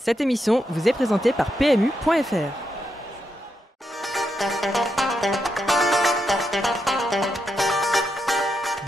Cette émission vous est présentée par PMU.fr.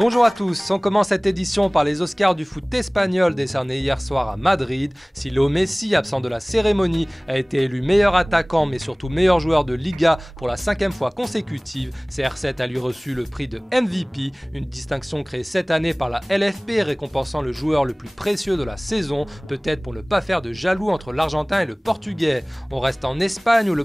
Bonjour à tous, on commence cette édition par les Oscars du foot espagnol décernés hier soir à Madrid. Si Léo Messi, absent de la cérémonie, a été élu meilleur attaquant mais surtout meilleur joueur de Liga pour la cinquième fois consécutive, CR7 a lui reçu le prix de MVP, une distinction créée cette année par la LFP récompensant le joueur le plus précieux de la saison, peut-être pour ne pas faire de jaloux entre l'Argentin et le Portugais. On reste en Espagne où le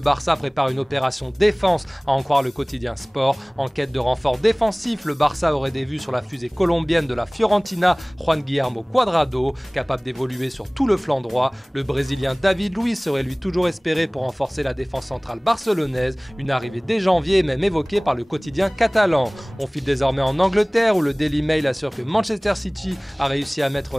Barça prépare une opération défense, à en croire le quotidien sport. En quête de renfort défensif, le Barça aurait des vues sur la fusée colombienne de la Fiorentina, Juan Guillermo Cuadrado, capable d'évoluer sur tout le flanc droit. Le Brésilien David Luiz serait lui toujours espéré pour renforcer la défense centrale barcelonaise, une arrivée dès janvier même évoquée par le quotidien catalan. On file désormais en Angleterre où le Daily Mail assure que Manchester City a réussi à mettre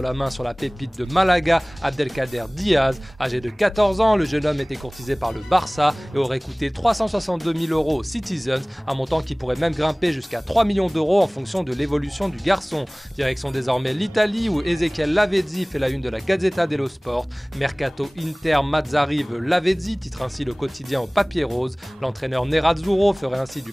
la main sur la pépite de Malaga, Abdelkader Diaz. Âgé de 14 ans, le jeune homme était courtisé par le Barça et aurait coûté 362 000 euros aux Citizens, un montant qui pourrait même grimper jusqu'à 3 millions d'euros en fonction de l'évolution du garçon. Direction désormais l'Italie où Ezequiel Lavezzi fait la une de la Gazzetta dello Sport. Mercato Inter Mazzari veut Lavezzi, titre ainsi le quotidien au papier rose. L'entraîneur Nerazzurro ferait ainsi du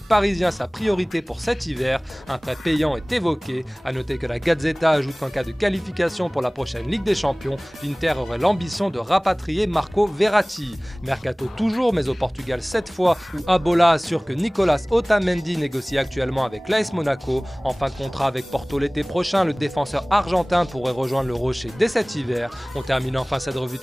Parisien sa priorité pour cet hiver. Un prêt payant est évoqué. A noter que la Gazzetta ajoute qu'en cas de qualification pour la prochaine Ligue des Champions, l'Inter aurait l'ambition de rapatrier Marco Verratti. Mercato toujours, mais au Portugal cette fois, où Abola assure que Nicolas Otamendi négocie actuellement avec l'AS Monaco. En fin de avec Porto l'été prochain, le défenseur argentin pourrait rejoindre le Rocher dès cet hiver. On termine enfin cette revue de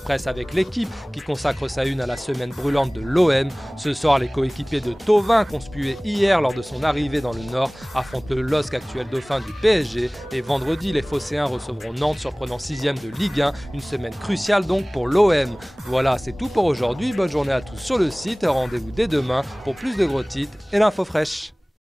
presse avec l'équipe qui consacre sa une à la semaine brûlante de l'OM. Ce soir, les coéquipiers de Tovin, conspués hier lors de son arrivée dans le Nord, affrontent le LOSC actuel dauphin du PSG. Et vendredi, les Phocéens recevront Nantes, surprenant 6ème de Ligue 1. Une semaine cruciale donc pour l'OM. Voilà, c'est tout pour aujourd'hui. Bonne journée à tous sur le site. Rendez-vous dès demain pour plus de gros titres et l'info fraîche.